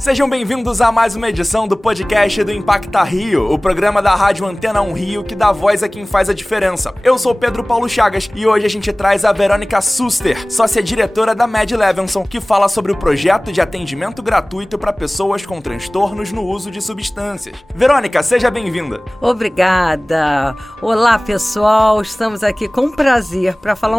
Sejam bem-vindos a mais uma edição do podcast do Impacta Rio, o programa da Rádio Antena 1 Rio que dá voz a quem faz a diferença. Eu sou Pedro Paulo Chagas e hoje a gente traz a Verônica Suster, sócia-diretora da Med Levinson, que fala sobre o projeto de atendimento gratuito para pessoas com transtornos no uso de substâncias. Verônica, seja bem-vinda. Obrigada. Olá, pessoal. Estamos aqui com prazer para falar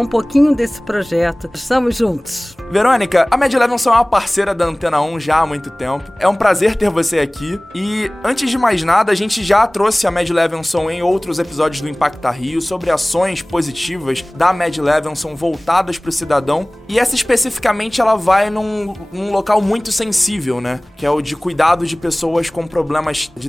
um pouquinho desse projeto. Estamos juntos. Verônica, a Med Levinson é uma parceira da Antena 1 já há muito tempo tempo. É um prazer ter você aqui. E antes de mais nada, a gente já trouxe a Mad Levinson em outros episódios do Impacta Rio sobre ações positivas da Mad Levinson voltadas para o cidadão. E essa especificamente ela vai num, num local muito sensível, né? Que é o de cuidado de pessoas com problemas de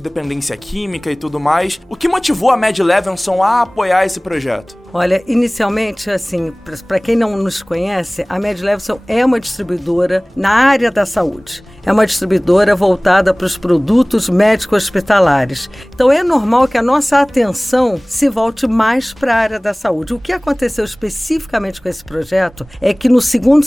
dependência química e tudo mais. O que motivou a Mad Levinson a apoiar esse projeto? Olha, inicialmente, assim, para quem não nos conhece, a Med Levinson é uma distribuidora na área da saúde. É uma distribuidora voltada para os produtos médicos hospitalares. Então é normal que a nossa atenção se volte mais para a área da saúde. O que aconteceu especificamente com esse projeto é que no segundo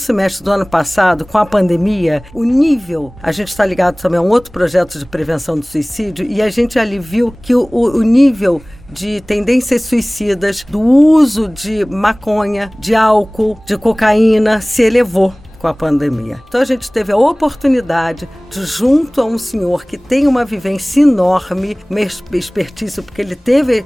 semestre do ano passado, com a pandemia, o nível, a gente está ligado também a um outro projeto de prevenção do suicídio, e a gente ali viu que o, o nível de tendências suicidas, do uso de maconha, de álcool, de cocaína se elevou com a pandemia. Então a gente teve a oportunidade de, junto a um senhor que tem uma vivência enorme, uma expertise, porque ele teve,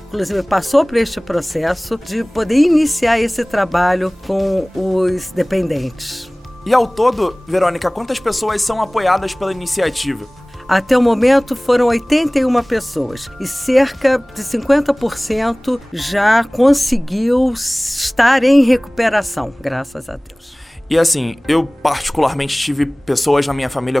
inclusive passou por este processo, de poder iniciar esse trabalho com os dependentes. E ao todo, Verônica, quantas pessoas são apoiadas pela iniciativa? Até o momento foram 81 pessoas e cerca de 50% já conseguiu estar em recuperação, graças a Deus. E assim, eu particularmente tive pessoas na minha família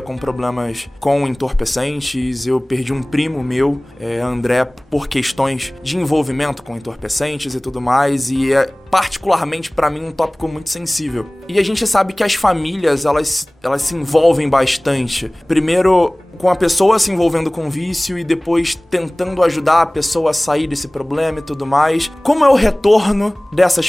com problemas com entorpecentes. Eu perdi um primo meu, é, André, por questões de envolvimento com entorpecentes e tudo mais. E é particularmente para mim um tópico muito sensível. E a gente sabe que as famílias, elas, elas se envolvem bastante. Primeiro com a pessoa se envolvendo com vício e depois tentando ajudar a pessoa a sair desse problema e tudo mais. Como é o retorno dessas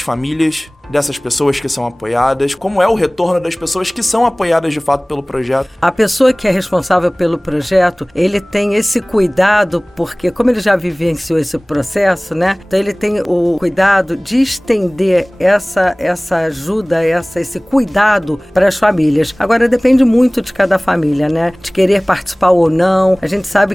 famílias dessas pessoas que são apoiadas? Como é o retorno das pessoas que são apoiadas de fato pelo projeto? A pessoa que é responsável pelo projeto, ele tem esse cuidado, porque como ele já vivenciou esse processo, né? Então ele tem o cuidado de estender essa, essa ajuda, essa, esse cuidado para as famílias. Agora depende muito de cada família, né? De querer participar ou não. A gente sabe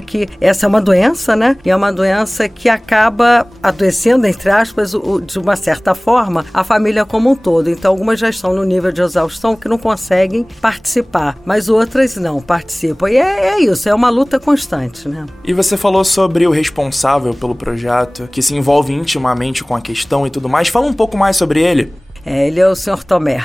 que essa é uma doença, né? E é uma doença que acaba adoecendo, entre aspas, de uma certa forma, a família como um todo. Então, algumas já estão no nível de exaustão que não conseguem participar, mas outras não participam. E é, é isso, é uma luta constante, né? E você falou sobre o responsável pelo projeto, que se envolve intimamente com a questão e tudo mais. Fala um pouco mais sobre ele. É, ele é o Sr. Tomé.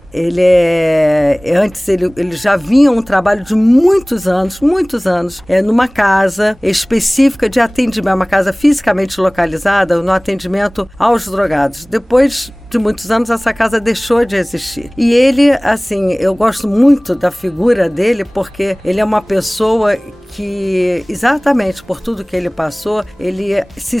Ele é. Antes ele, ele já vinha um trabalho de muitos anos, muitos anos, é, numa casa específica de atendimento, uma casa fisicamente localizada no atendimento aos drogados. Depois de muitos anos essa casa deixou de existir. E ele, assim, eu gosto muito da figura dele porque ele é uma pessoa que, exatamente por tudo que ele passou, ele se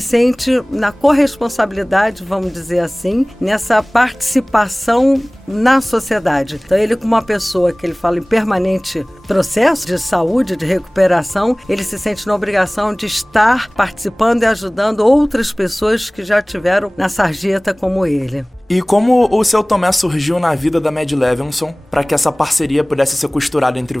sente na corresponsabilidade, vamos dizer assim, nessa participação na sociedade. Então, ele, como uma pessoa que ele fala em permanente processo de saúde, de recuperação, ele se sente na obrigação de estar participando e ajudando outras pessoas que já tiveram na sarjeta como ele. E como o seu Tomé surgiu na vida da Mad Levinson para que essa parceria pudesse ser costurada entre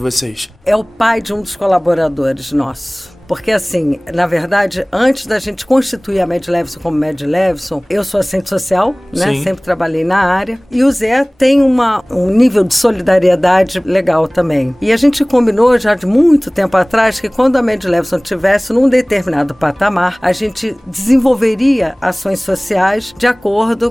vocês? É o pai de um dos colaboradores nossos. Porque, assim, na verdade, antes da gente constituir a Med Levison como Med Levison, eu sou assistente social, né? Sim. Sempre trabalhei na área. E o Zé tem uma, um nível de solidariedade legal também. E a gente combinou já de muito tempo atrás que quando a Med Levison estivesse num determinado patamar, a gente desenvolveria ações sociais de acordo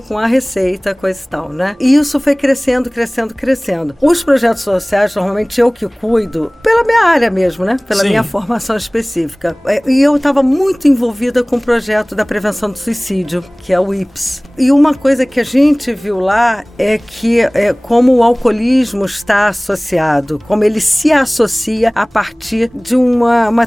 com a receita, coisa e tal, né? E isso foi crescendo, crescendo, crescendo. Os projetos sociais, normalmente eu que cuido, pela minha área mesmo, né? Pela Sim. minha formação específica É, e eu estava muito envolvida com o projeto da prevenção do suicídio, que é o IPS. E uma coisa que a gente viu lá é que é, como o alcoolismo está associado, como ele se associa a partir de uma, uma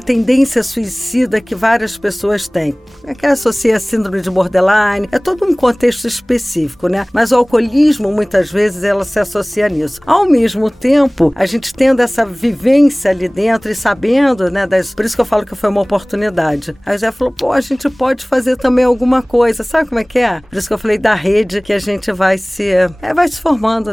tendência suicida que várias pessoas têm. É que associa a síndrome de borderline, é todo um contexto específico, né? Mas o alcoolismo, muitas vezes, ela se associa nisso. Ao mesmo tempo, a gente tendo essa vivência ali dentro e sabendo, né? Das... Por isso que eu falo que foi uma oportunidade. Aí o Zé falou, pô, a gente pode fazer também alguma coisa. Sabe como é que é? Por isso que eu falei da rede que a gente vai se... É, vai se formando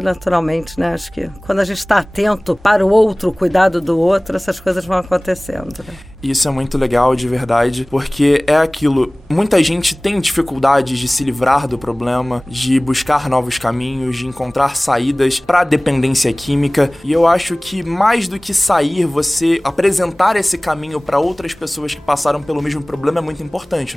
naturalmente, né? Acho que quando a gente está atento para o outro, cuidado do outro, essas coisas vão acontecendo, né? Isso é muito legal, de verdade, porque é aquilo. Muita gente tem dificuldade de se livrar do problema, de buscar novos caminhos, de encontrar saídas para dependência química. E eu acho que mais do que sair, você apresentar esse caminho para outras pessoas que passaram pelo mesmo problema é muito importante,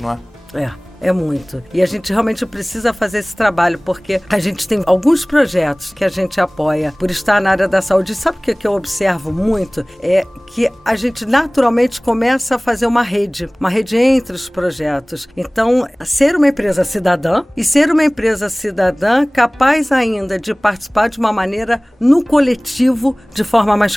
não é? É. É muito. E a gente realmente precisa fazer esse trabalho, porque a gente tem alguns projetos que a gente apoia por estar na área da saúde. E sabe o que eu observo muito? É que a gente naturalmente começa a fazer uma rede, uma rede entre os projetos. Então, ser uma empresa cidadã e ser uma empresa cidadã capaz ainda de participar de uma maneira no coletivo de forma mais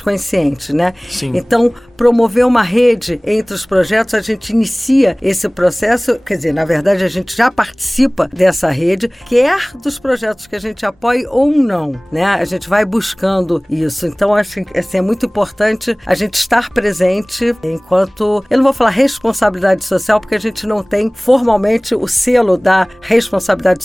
consciente, né? Sim. Então, promover uma rede entre os projetos, a gente inicia esse processo, quer dizer, na verdade, a gente já participa dessa rede, quer dos projetos que a gente apoie ou não, né? A gente vai buscando isso. Então, acho que assim, é muito importante a gente estar presente enquanto. Eu não vou falar responsabilidade social, porque a gente não tem formalmente o selo da responsabilidade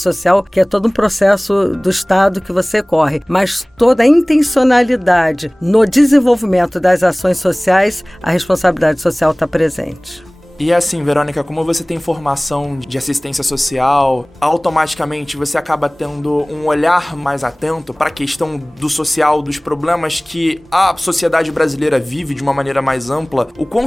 social, que é todo um processo do Estado que você corre, mas toda a intencionalidade no desenvolvimento das ações sociais, a responsabilidade social está presente. E assim, Verônica, como você tem formação de assistência social, automaticamente você acaba tendo um olhar mais atento para a questão do social, dos problemas que a sociedade brasileira vive de uma maneira mais ampla. O quão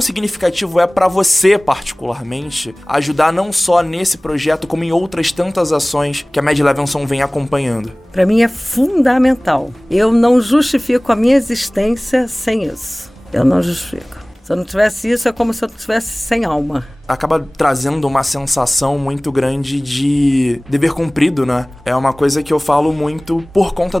significativo é para você, particularmente, ajudar não só nesse projeto, como em outras tantas ações que a Mad Levinson vem acompanhando? Para mim é fundamental. Eu não justifico a minha existência sem isso. Eu não justifico. Se eu não tivesse isso, é como se eu estivesse sem alma acaba trazendo uma sensação muito grande de dever cumprido, né? É uma coisa que eu falo muito por conta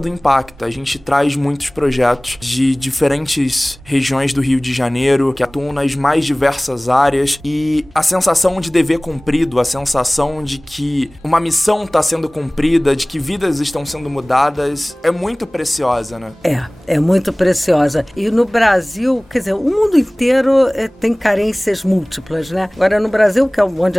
do impacto. A gente traz muitos projetos de diferentes regiões do Rio de Janeiro que atuam nas mais diversas áreas e a sensação de dever cumprido, a sensação de que uma missão está sendo cumprida, de que vidas estão sendo mudadas, é muito preciosa, né? É, é muito preciosa. E no Brasil, quer dizer, o mundo inteiro é, tem carências múltiplas, né? Agora Agora, no Brasil, que é onde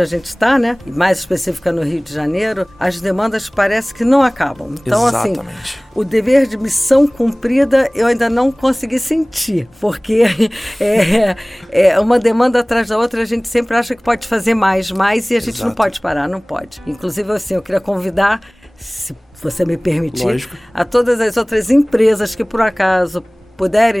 a gente está, né? E mais específica no Rio de Janeiro, as demandas parece que não acabam. Então, assim, Exatamente. assim, o dever de missão cumprida eu ainda não consegui sentir, porque é, é uma demanda atrás da outra, a gente sempre acha que pode fazer mais, mais, e a gente Exato. não pode parar, não pode. Inclusive, assim, eu queria convidar se você me permitir, Lógico. a todas as outras empresas que por acaso puderem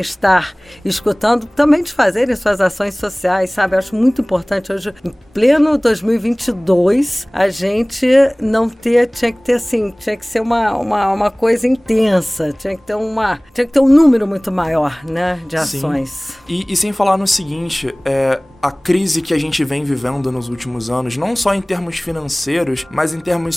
estar escutando, também de fazerem suas ações sociais, sabe? Eu acho muito importante hoje, em pleno 2022, a gente não ter, tinha que ter assim, tinha que ser uma, uma, uma coisa intensa, tinha que ter uma, tinha que ter um número muito maior, né, de ações. E, e, sem falar no seguinte, é, a crise que a gente vem vivendo nos últimos anos, não só em termos financeiros, mas em termos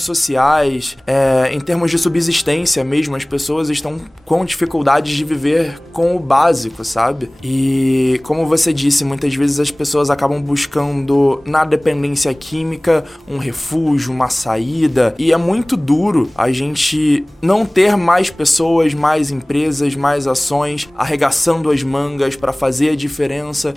sociais, é, em termos de subsistência mesmo, as pessoas estão com dificuldades de viver com o básico, sabe? E como você disse, muitas vezes as pessoas acabam buscando na dependência química um refúgio, uma saída, e é muito duro a gente não ter mais pessoas, mais empresas, mais ações arregaçando as mangas para fazer a diferença,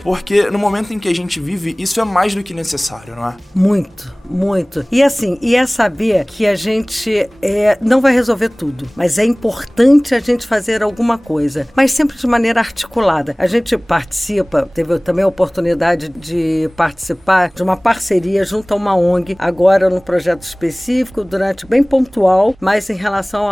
porque no momento em que a gente vive, isso é mais do que necessário, não é? Muito, muito. E assim, e é saber que a gente é, não vai resolver tudo, mas é importante a gente fazer alguma coisa. Mas sempre de maneira articulada. A gente participa, teve também a oportunidade de participar de uma parceria junto a uma ONG, agora no projeto específico, durante bem pontual, mas em relação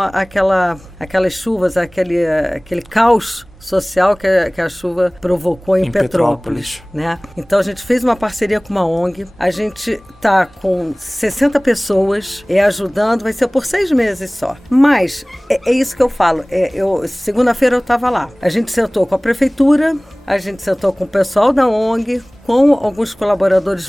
àquela, aquelas chuvas, aquele, aquele caos social que a, que a chuva provocou em, em Petrópolis, Petrópolis, né? Então a gente fez uma parceria com uma ONG, a gente tá com 60 pessoas é, ajudando, vai ser por seis meses só. Mas é, é isso que eu falo. É, eu segunda-feira eu estava lá. A gente sentou com a prefeitura, a gente sentou com o pessoal da ONG, com alguns colaboradores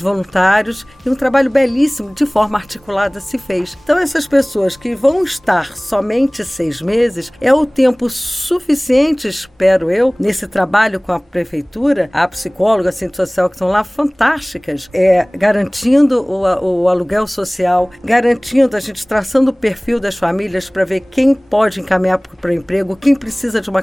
voluntários e um trabalho belíssimo de forma articulada se fez. Então, essas pessoas que vão estar somente seis meses é o tempo suficiente, espero eu, nesse trabalho com a prefeitura, a psicóloga, a ciência social que estão lá fantásticas, é, garantindo o, o aluguel social, garantindo a gente traçando o perfil das famílias para ver quem pode encaminhar para o emprego, quem precisa de uma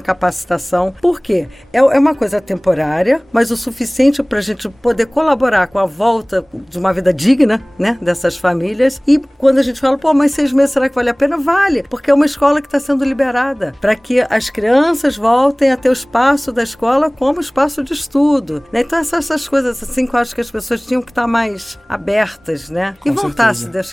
capacitação. Por quê? É, é uma coisa temporária, mas o suficiente para a gente poder colaborar com a volta de uma vida digna, né, dessas famílias. E quando a gente fala, pô, mas seis meses será que vale a pena? Vale, porque é uma escola que está sendo liberada para que as crianças voltem a ter o espaço da escola como espaço de estudo. Né? Então, essas, essas coisas assim que eu acho que as pessoas tinham que estar tá mais abertas, né? E com voltar, certeza. se Deus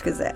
quiser.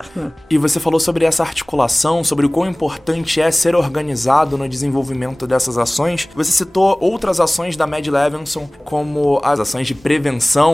E você falou sobre essa articulação, sobre o quão importante é ser organizado no desenvolvimento dessas ações. Você citou outras ações da Mad Levinson, como as ações de prevenção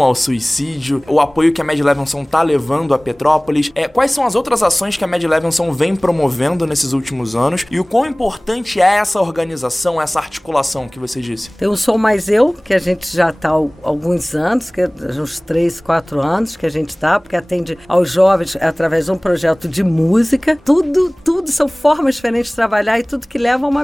ao suicídio, o apoio que a Mad Levinson está levando a Petrópolis. É, quais são as outras ações que a Mad Levinson vem promovendo nesses últimos anos e o quão importante é essa organização, essa articulação que você disse? O Sou Mais Eu, que a gente já está há alguns anos, que é uns 3, 4 anos que a gente está, porque atende aos jovens através de um projeto de música. Tudo, tudo são formas diferentes de trabalhar e tudo que leva a uma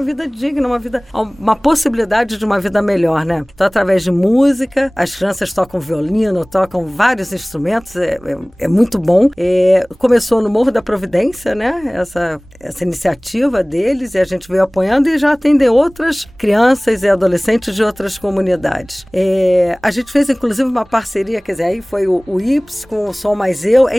vida digna, uma vida, uma possibilidade de uma vida melhor, né? Então, através de música, as crianças tocam violino, tocam vários instrumentos, é, é, é muito bom. É, começou no Morro da Providência, né? Essa, essa iniciativa deles e a gente veio apoiando e já atende outras crianças e adolescentes de outras comunidades. É, a gente fez, inclusive, uma parceria, quer dizer, aí foi o, o IPS com o Som Mais Eu, é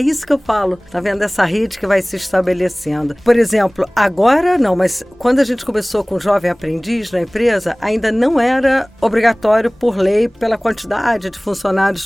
isso que eu falo, tá vendo? Essa rede que vai se estabelecendo. Por exemplo, agora não, mas quando a gente começou com o Jovem Aprendiz na empresa, ainda não era obrigatório por lei, pela quantidade de funcionários,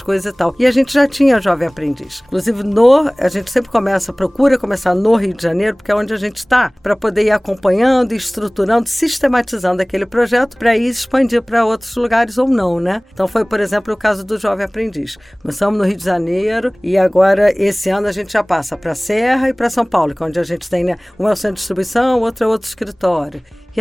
coisa e tal. E a gente já tinha Jovem Aprendiz. Inclusive, no, a gente sempre começa, procura começar no Rio de Janeiro, porque é onde a gente está, para poder ir acompanhando, estruturando, sistematizando aquele projeto para ir expandir para outros lugares ou não, né? Então foi, por exemplo, o caso do Jovem Aprendiz. Começamos no Rio de Janeiro e agora, esse ano, a gente já passa para Serra e para São Paulo, que é onde a gente tem, né? Um é o centro de distribuição, outro é outro escritório. E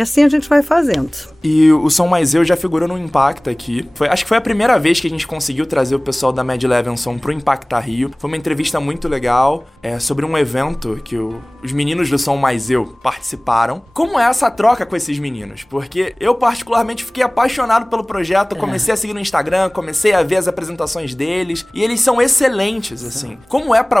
assim a gente vai fazendo. E o Som Mais Eu já figurou no Impacta aqui. Foi, acho que foi a primeira vez que a gente conseguiu trazer o pessoal da Mad Levinson pro Impacta Rio. Foi uma entrevista muito legal é, sobre um evento que o, os meninos do Som Mais Eu participaram. Como é essa troca com esses meninos? Porque eu, particularmente, fiquei apaixonado pelo projeto. É. Comecei a seguir no Instagram, comecei a ver as apresentações deles. E eles são excelentes, assim. Como é para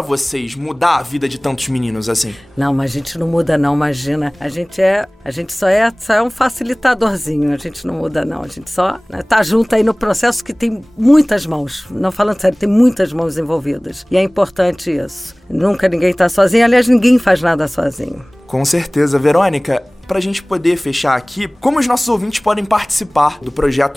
vocês mudar a vida de tantos meninos assim? Não, mas a gente não muda, não, imagina. A gente é. A gente só é é um facilitadorzinho, a gente não muda não, a gente só né, tá junto aí no processo que tem muitas mãos, não falando sério, tem muitas mãos envolvidas. E é importante isso. Nunca ninguém está sozinho, aliás, ninguém faz nada sozinho. Com certeza. Verônica, para a gente poder fechar aqui, como os nossos ouvintes podem participar do projeto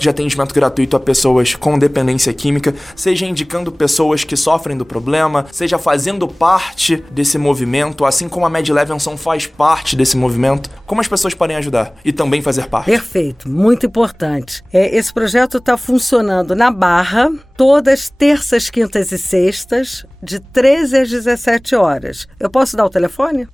de atendimento gratuito a pessoas com dependência química, seja indicando pessoas que sofrem do problema, seja fazendo parte desse movimento, assim como a Mad Levinson faz parte desse movimento, como as pessoas podem ajudar e também fazer parte? Perfeito, muito importante. É, esse projeto está funcionando na Barra, todas terças, quintas e sextas, de 13 às 17 horas. Eu posso dar o telefone?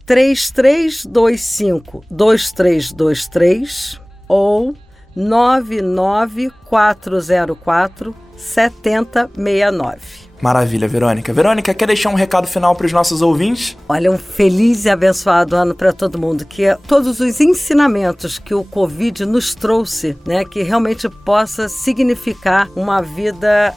3325 2323 ou 99404 7069. Maravilha, Verônica. Verônica, quer deixar um recado final para os nossos ouvintes? Olha, um feliz e abençoado ano para todo mundo. Que todos os ensinamentos que o Covid nos trouxe, né, que realmente possa significar uma vida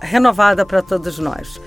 renovada para todos nós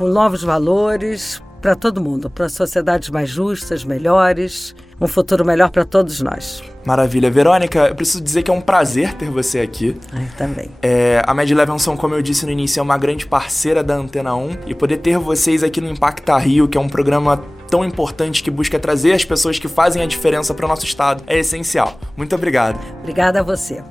com novos valores para todo mundo, para sociedades mais justas, melhores, um futuro melhor para todos nós. Maravilha. Verônica, eu preciso dizer que é um prazer ter você aqui. Eu também. É, a Mad Levinson, como eu disse no início, é uma grande parceira da Antena 1 e poder ter vocês aqui no Impacta Rio, que é um programa tão importante que busca trazer as pessoas que fazem a diferença para o nosso estado é essencial. Muito obrigado. Obrigada a você.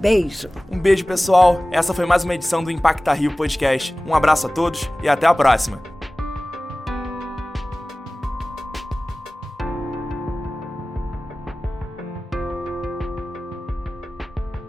Beijo. Um beijo, pessoal. Essa foi mais uma edição do Impacta Rio Podcast. Um abraço a todos e até a próxima.